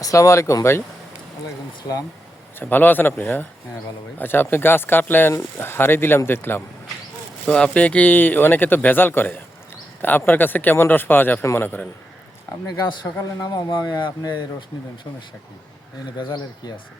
আসসালামু আলাইকুম ভাই। ওয়ালাইকুম আসসালাম। আচ্ছা ভালো আছেন আপনি হ্যাঁ? হ্যাঁ ভালো ভাই। আচ্ছা আপনি গাছ কাটলেন হারিয়ে দিলাম দেখলাম। তো আপনি কি অনেকে তো ভেজাল করে? তা আপনার কাছে কেমন রস পাওয়া যায় আপনি মনে করেন? আপনি গাছ সকালে নামাবো আমি আপনি রস নেবেন সমস্যা কি? এখানে ভেজালের কি আছে?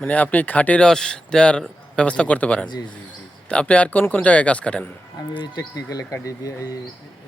মানে আপনি খাঁটি রস দেওয়ার ব্যবস্থা করতে পারেন? জি জি জি। তা আপনি আর কোন কোন জায়গায় গাছ কাটেন? আমি এই টেকনিক্যাল একাডেমি এই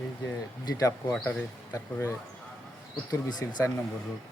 এই যে ডিটাপ কোয়ার্টারে তারপরে উত্তর বিসিল চার নম্বর রুট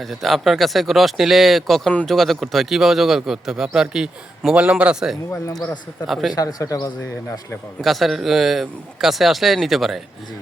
আচ্ছা তো আপনার কাছে রস নিলে কখন যোগাযোগ করতে হয়? কীভাবে যোগাযোগ করতে হবে? আপনার কি মোবাইল নাম্বার আছে? মোবাইল নাম্বার আছে আপনি সাড়ে ছয়টা বাজে এখানে আসলে পাবে গাছের কাছে আসলে নিতে পারে।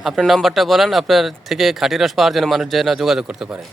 আপনার নাম্বারটা বলেন আপনার থেকে খাঁটি রস পাওয়ার জন্য মানুষ যেন যোগাযোগ করতে পারে।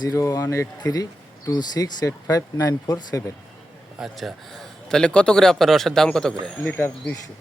Zero one eight three two six eight five nine four seven. আচ্ছা তাহলে কত করে আপনার রসের দাম কত করে? লিটার দুইশো।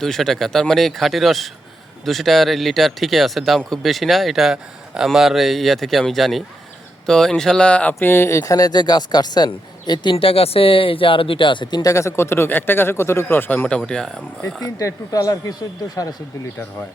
দুইশো টাকা তার মানে খাঁটি রস দুশো টাকার লিটার ঠিকই আছে দাম খুব বেশি না এটা আমার ইয়া থেকে আমি জানি। তো ইনশাল্লাহ আপনি এখানে যে গাছ কাটছেন এই তিনটা গাছে এই যে আরও দুইটা আছে তিনটা গাছে কতটুকু একটা গাছে কতটুকু রস হয় মোটামুটি? এই তিনটে টোটাল আর কি চোদ্দ সাড়ে চোদ্দ লিটার হয়।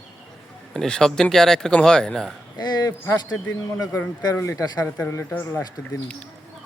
মানে সব দিন কি আর একরকম হয় না? এই ফার্স্টের দিন মনে করেন তেরো লিটার সাড়ে তেরো লিটার লাস্টের দিন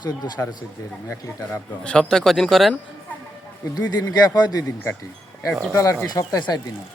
চোদ্দ সাড়ে চোদ্দ এরকম এক লিটার আপ সপ্তাহে কদিন করেন? দুই দিন গ্যাপ হয় দুই দিন কাটি। টোটাল আর কি সপ্তাহে চার দিন হয়।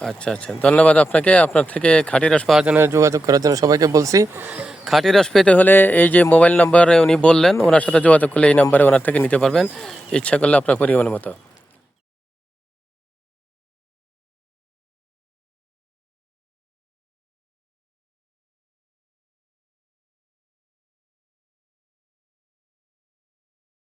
আচ্ছা আচ্ছা। ধন্যবাদ আপনাকে। আপনার থেকে খাঁটি রস পাওয়ার জন্য যোগাযোগ করার জন্য সবাইকে বলছি, খাঁটি রস পেতে হলে এই যে মোবাইল নাম্বারে উনি বললেন, ওনার সাথে যোগাযোগ করলে এই নাম্বারে ওনার থেকে নিতে পারবেন। ইচ্ছা করলে আপনার পরিমাণ মতো।